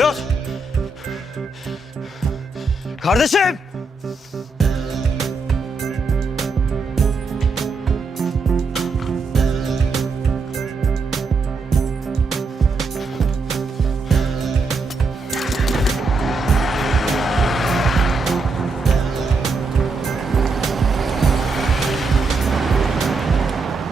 Pilot! Kardeşim!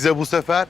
Size bu sefer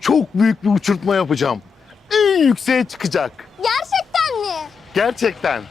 çok büyük bir uçurtma yapacağım. En yükseğe çıkacak. Gerçekten mi? Gerçekten.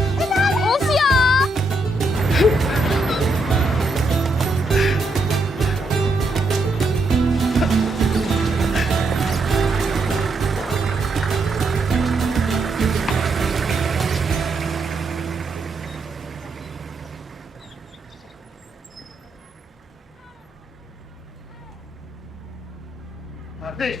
Kardeş.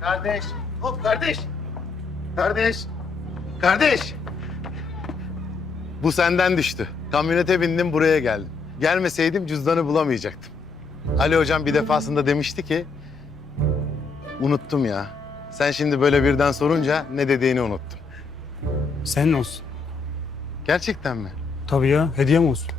Kardeş. Hop kardeş. Kardeş. Kardeş. Bu senden düştü. Kamyonete bindim buraya geldim. Gelmeseydim cüzdanı bulamayacaktım. Ali hocam bir defasında demişti ki... Unuttum ya. Sen şimdi böyle birden sorunca ne dediğini unuttum. Senin olsun. Gerçekten mi? Tabii ya, hediyem olsun.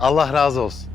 Allah razı olsun.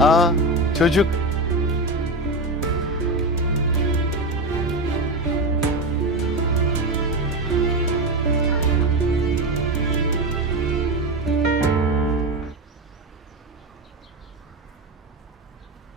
Aa, çocuk.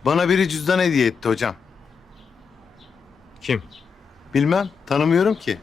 Bana biri cüzdan hediye etti hocam. Kim? Bilmem, tanımıyorum ki.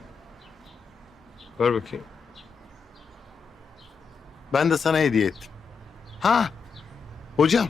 Ver bakayım. Ben de sana hediye ettim. Ha, hocam.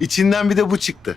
İçinden bir de bu çıktı.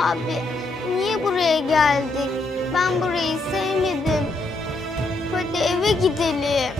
Abi niye buraya geldik? Ben burayı sevmedim. Hadi eve gidelim.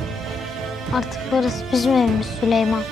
Artık burası bizim evimiz Süleyman.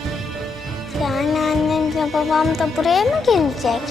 Yani annemle babam da buraya mı gelecek?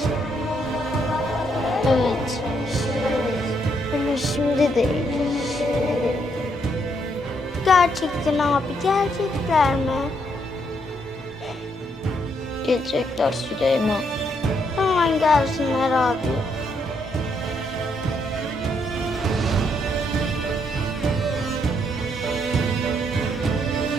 Evet. Ama şimdi değil. Gerçekten abi gelecekler mi? Gelecekler Süleyman. Hemen gelsinler abi.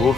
Bu...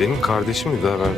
Benim kardeşim mi daha verdi?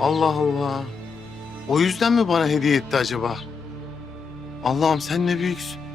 Allah Allah. O yüzden mi bana hediye etti acaba? Allah'ım sen ne büyüksün.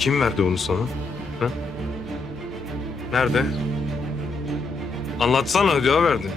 Kim verdi onu sana? Ha? Nerede? Anlatsana ödüyor verdi.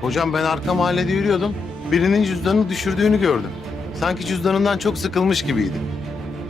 Hocam ben arka mahallede yürüyordum. Birinin cüzdanını düşürdüğünü gördüm. Sanki cüzdanından çok sıkılmış gibiydi.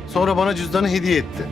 Sonra bana cüzdanı hediye etti.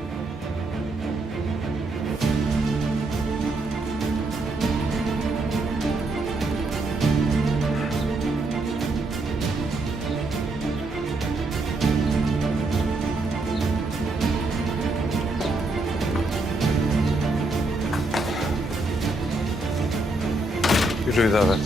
Yürü ödüyor verdi.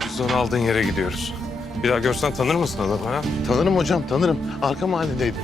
Cüzdanı aldığın yere gidiyoruz. Bir daha görsen tanır mısın adamı ha? Tanırım hocam, tanırım. Arka mahalledeydim.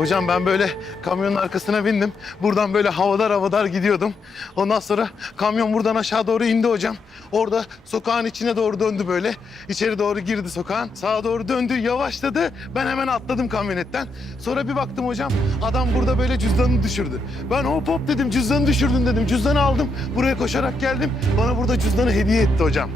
Hocam ben böyle kamyonun arkasına bindim. Buradan böyle havadar havadar gidiyordum. Ondan sonra kamyon buradan aşağı doğru indi hocam. Orada sokağın içine doğru döndü böyle. İçeri doğru girdi sokağın. Sağa doğru döndü, yavaşladı. Ben hemen atladım kamyonetten. Sonra bir baktım hocam, adam burada böyle cüzdanını düşürdü. Ben hop hop dedim, cüzdanı düşürdün dedim. Cüzdanı aldım, buraya koşarak geldim. Bana burada cüzdanı hediye etti hocam.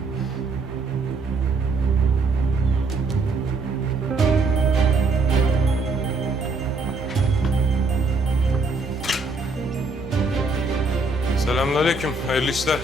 Selamünaleyküm, hayırlı işler.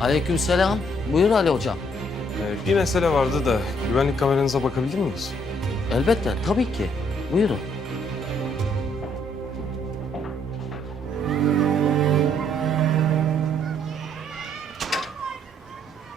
Aleykümselam. Buyur Ali hocam. Ee, bir mesele vardı da güvenlik kameranıza bakabilir miyiz? Elbette tabii ki. Buyurun.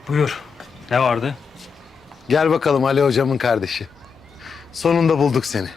Buyur. Ne vardı? Gel bakalım Ali hocamın kardeşi. Sonunda bulduk seni.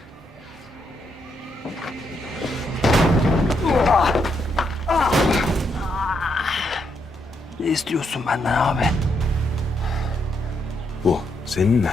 Ne istiyorsun benden abi? Bu, senin ne?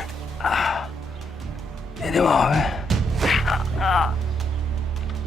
Benim abi.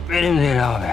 Benim değil abi.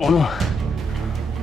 Onu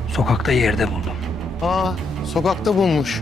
sokakta yerde buldum. Aa, sokakta bulmuş.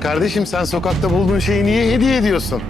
Kardeşim sen sokakta bulduğun şeyi niye hediye ediyorsun?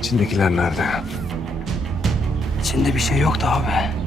İçindekiler nerede? İçinde bir şey yoktu abi.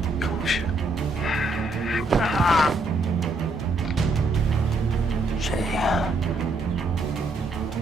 Şey...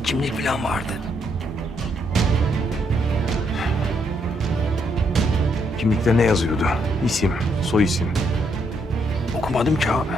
Kimlik falan vardı. Kimlikte ne yazıyordu? İsim, soy isim. Okumadım ki abi.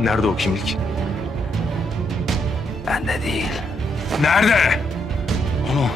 Nerede o kimlik? Bende değil. Nerede? Onu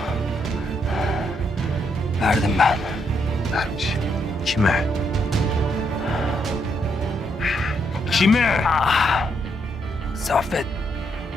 verdim ben. Vermiş. Kime? Kime? Saffet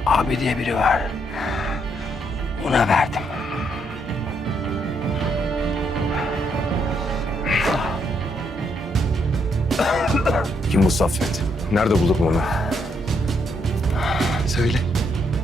abi diye biri var. Ona verdim. Kim bu Saffet? Nerede bulurum onu? Söyle.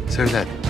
Söyle hadi.